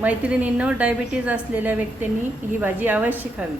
मैत्रिणींनो डायबिटीज असलेल्या व्यक्तींनी ही भाजी अवश्य खावी.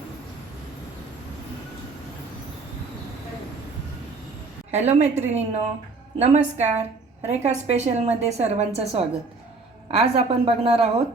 हॅलो मैत्रिणींनो नमस्कार. रेखा स्पेशलमध्ये सर्वांचं स्वागत. आज आपण बघणार आहोत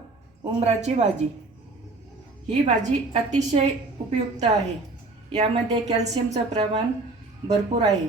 उमराची भाजी. ही भाजी अतिशय उपयुक्त आहे. यामध्ये कॅल्शियमचं प्रमाण भरपूर आहे.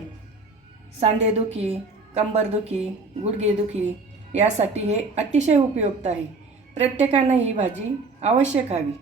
सांधेदुखी कंबरदुखी गुडघेदुखी यासाठी हे अतिशय उपयुक्त आहे. प्रत्येकानं ही भाजी अवश्य खावी.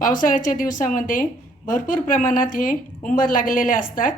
पावसाळ्याच्या दिवसामध्ये भरपूर प्रमाणात हे उंबर लागलेले असतात.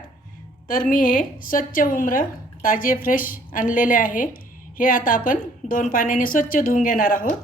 तर मी हे स्वच्छ उमरं ताजे फ्रेश आणलेले आहे. हे आता आपण दोन पाण्याने स्वच्छ धुवून घेणार आहोत.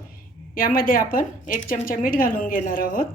यामध्ये आपण एक चमचा मीठ घालून घेणार आहोत.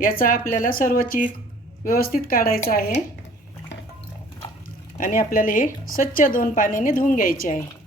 याचा आपल्याला सर्व चीक व्यवस्थित काढायचं आहे. आणि आपल्याला हे स्वच्छ दोन पाण्याने धुवून घ्यायचे आहे.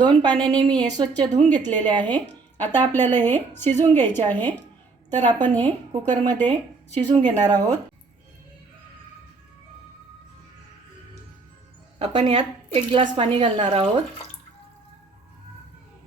दोन पाण्याने मी हे स्वच्छ धुवून घेतलेले आहे. आता आपल्याला हे शिजून घ्यायचे आहे. तर आपण हे कुकरमध्ये शिजून घेणार आहोत. आपण यात एक ग्लास पाणी घालणार आहोत.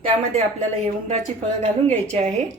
त्यामध्ये आपल्याला हे उमराची फळं घालून घ्यायची आहे.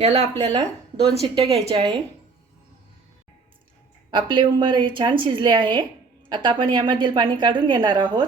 याला आपल्याला दोन शिट्ट्या घ्यायच्या आहे. आपले उंबर हे छान शिजले आहे. आता आपण यामधील पाणी काढून घेणार आहोत.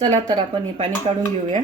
चला तर आपण हे पाणी काढून घेऊया.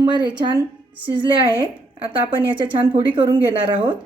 उंबर हे छान शिजले आहे. आता आपण याच्या छान फोडी करून घेणार आहोत.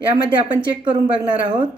यामध्ये आपण चेक करून बघणार आहोत.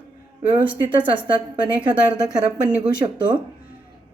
व्यवस्थितच असतात पण एखादा अर्ध खराब पण निघू शकतो.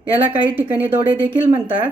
याला काही ठिकाणी दोडे देखील म्हणतात.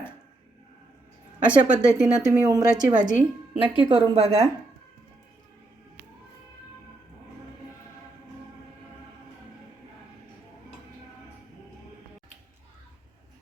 अशा पद्धतीनं तुम्ही उमराची भाजी नक्की करून बघा.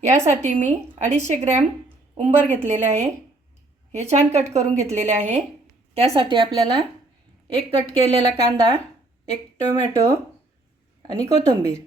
यासाठी मी अडीचशे ग्रॅम उंबर घेतलेले आहे. हे छान कट करून घेतलेले आहे. त्यासाठी आपल्याला एक कट केलेला कांदा एक टोमॅटो आणि कोथिंबीर.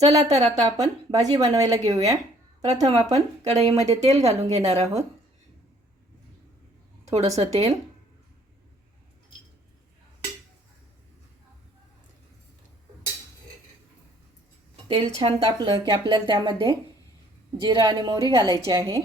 चला तर आता आपण भाजी बनवायला घेऊया. प्रथम आपण कढईमध्ये तेल घालून घेणार आहोत. थोडंसं तेल. तेल छान तापलं की आपल्याला त्यामध्ये जिरा आणि मोहरी घालायची आहे.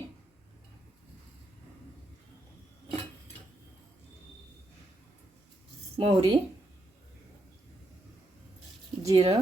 मोहरी जिरं.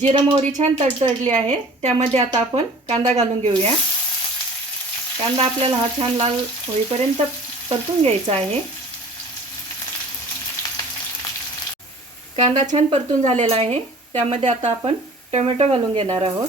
जिरं मोहरी छान तडतडली आहे. त्यामध्ये आता आपण कांदा घालून घेऊया. कांदा आपल्याला हा छान लाल होईपर्यंत परतून घ्यायचा आहे. कांदा छान परतून झालेला आहे. त्यामध्ये आता आपण टोमॅटो घालून घेणार आहोत.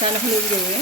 छान हलवून घेऊया.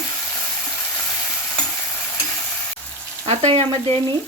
आता यामध्ये मी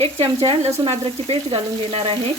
एक चमचा लसूण अद्रकची पेस्ट घालून घेणार आहे.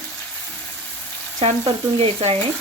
छान परतून घ्यायचं आहे.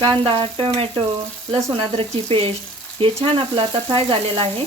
कांदा टोमॅटो लसूण अद्रकची पेस्ट हे छान आपलं आता फ्राय झालेलं आहे.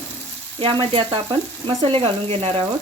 यामध्ये आता आपण मसाले घालून घेणार आहोत.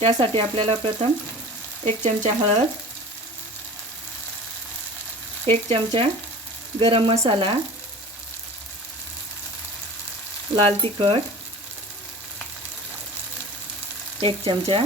त्यासाठी आपल्याला प्रथम एक चमचा हळद एक चमचा गरम मसाला लाल तिखट एक चमचा.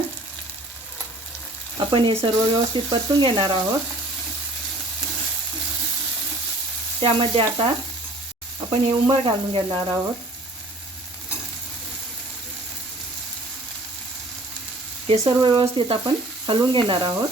आपण हे सर्व व्यवस्थित परतून घेणार आहोत. त्यामध्ये आता आपण हे उमर घालून घेणार आहोत. हे सर्व व्यवस्थित आपण हलवून घेणार आहोत.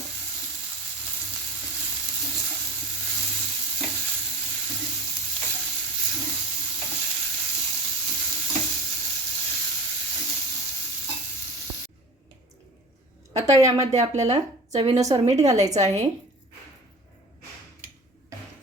आता यामध्ये आपल्याला चवीनुसार मीठ घालायचं आहे.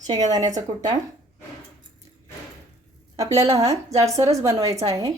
शेंगादाण्याचा कुट्टा आपल्याला हा जाडसरच बनवायचा आहे.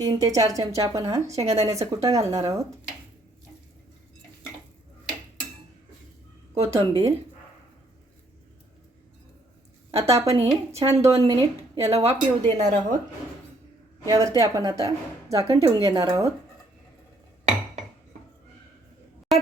तीन ते चार चमचा आपण हा शेंगादाण्याचा कुट्टा घालणार आहोत. कोथिंबीर. आता आपण हे छान दोन मिनिट याला वाफ येऊ देणार आहोत. यावरती आपण आता झाकण ठेवून घेणार आहोत.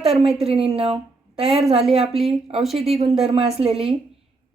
तर मैत्रिणींना तयार झाली आपली औषधी गुणधर्म असलेली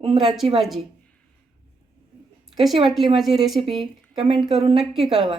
उमराची भाजी. कशी वाटली माझी रेसिपी कमेंट करून नक्की कळवा.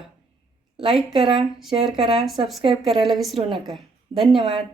लाईक करा शेअर करा सबस्क्राईब करायला विसरू नका. धन्यवाद.